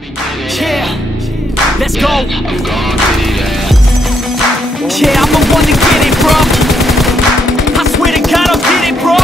Yeah, let's go. Yeah, I'm the one to get it, bro. I swear to God, I'll get it, bro.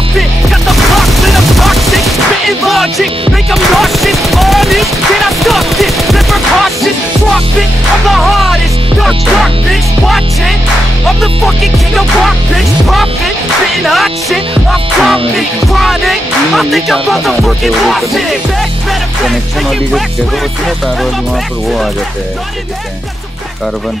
Fucking king of rock, bitch. Profit, spitting hot shit. I'm topic, chronic. I think I'm motherfucking lost it. Back, matter connection वाली जो जगह होती है तार. वाली वहाँ पर वो आ जाते हैं क्या कहते हैं. Carbon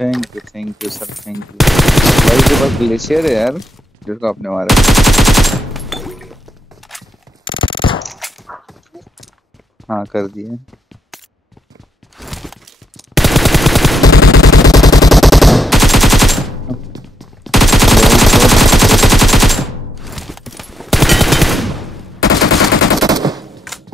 thank you thank you sir thank you भाई के पास ग्लेशियर है यार जिसको आपने मारा हाँ कर दिए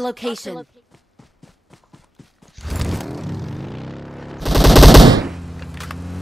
Marked a location.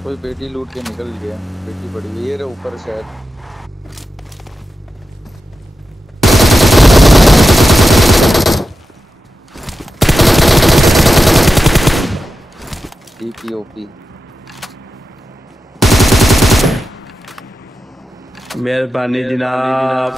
कोई बेटी लूट के निकल गया। बेटी पड़ी हुई है। ये रहा ऊपर शायद डीपीओपी मेहरबानी जनाब।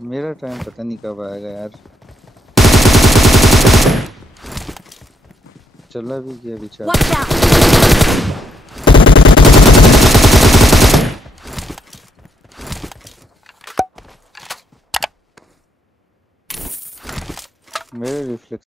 मेरा टाइम पता नहीं कब आएगा यार। चला भी गया बेचारा। मेरे रिफ्लेक्स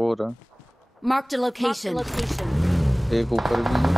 हो रहा Marked a location. एक ऊपर भी है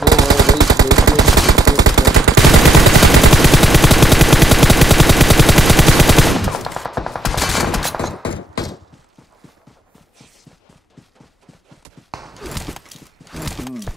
वो है भाई देखिए, देखिए,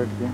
बैठ के।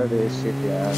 अरे शिट यार।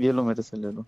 ये लो मेरे से ले लो।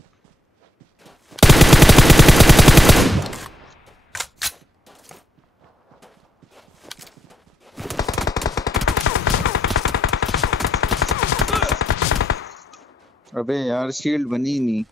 अबे यार शील्ड बनी नहीं।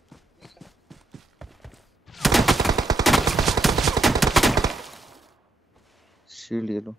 शील्ड ये लो।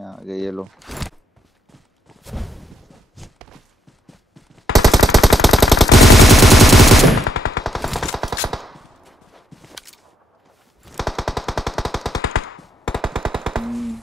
आ गया ये लो। हम्म।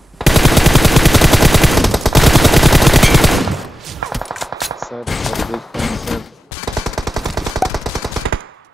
सर ज़बरदस्त सर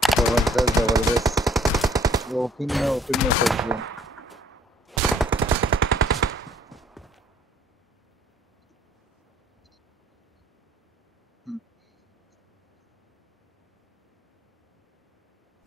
ज़बरदस्त ज़बरदस्त वो ओपन में ओपन में फंस गया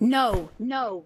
No, no.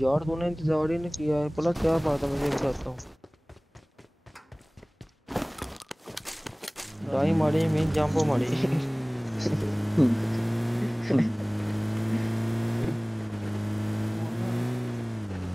यार तूने इंतज़ार ही नहीं किया है। भला क्या बात है मुझे बताता हूँ। दाई मारी, मैं जंप मारी।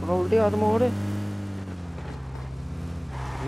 थोड़ा उल्टे हाथ में और ये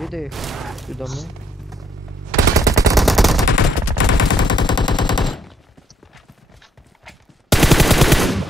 देख, इधर में।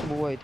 वो आई थी यार मुझे ये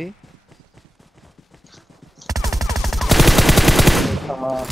बंदे ने Marked a क्यों नहीं आई थी? location. Watch out!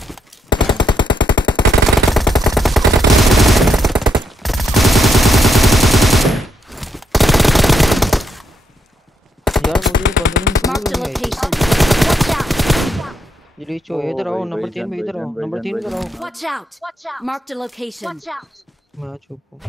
ये रीच हो इधर आओ नंबर तीन पे इधर आओ नंबर तीन इधर आओ Watch out! Watch out! Marked a location. Watch out! मैं चुप हूँ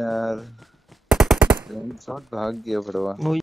यार शॉट भाग गया बड़वा वो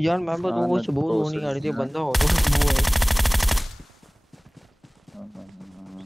यार मैं बताऊँ हाँ, वो ना, सबूत वो नहीं आ रही थी बंदा हो तो सबूत है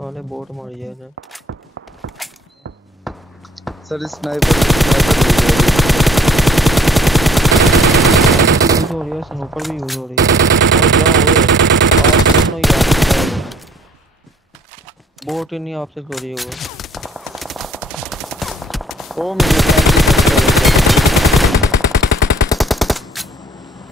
साले बोट मार दिया इधर सर स्नाइपर यूज़ हो रही है। स्नोपर भी यूज़ हो रही है। बोट ही नहीं आपसे हो रही है। वो ओ मेरे फैमिली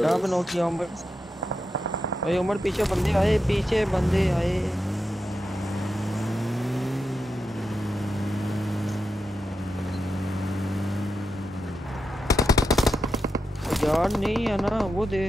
क्या बनो किया उमर। भाई उमर पीछे बंदे आए पीछे बंदे आए। यार, नहीं है ना, वो दे।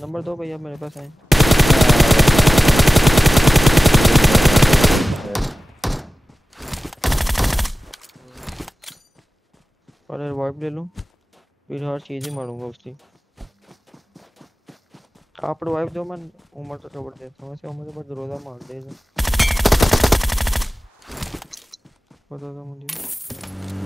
नंबर दो भैया मेरे पास आए और रिवाइव ले लूँ। फिर हर चीज़ ही मारूँगा उसकी। आप रिवाइव दो, मैं उमर तो कवर देता हूँ। ऐसे उमर के बाद रोजा मार देगा पता था मुझे।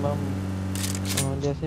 मैम हाँ, जैसे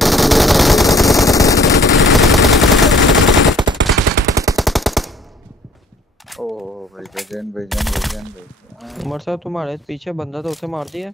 उमर साहब तुम्हारे पीछे बंदा था उसे मार दिया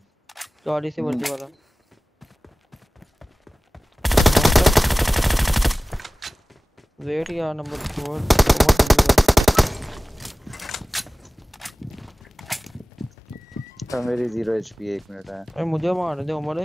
गाड़ी से वर्दी वाला। वेट नंबर तो मेरी ज़ीरो एचपी एक मिनट है। अरे मुझे मार दे उमर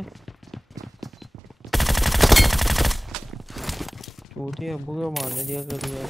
चूती अबू को मारने दिया कर दिया।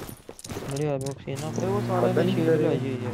मेरे आदमी से ना। पे वो सारा नहीं शेर है जी जी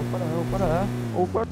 ऊपर है ऊपर है। ऊपर।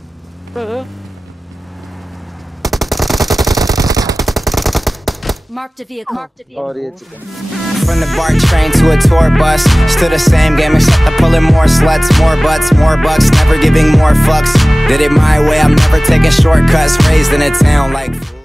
Marked a vehicle. Marked a oh, vehicle. From the bar train to a tour bus, still the same game except I'm pulling more sluts, more butts, more bucks, never giving more fucks. Did it my way, I'm never taking shortcuts, raised in a town like.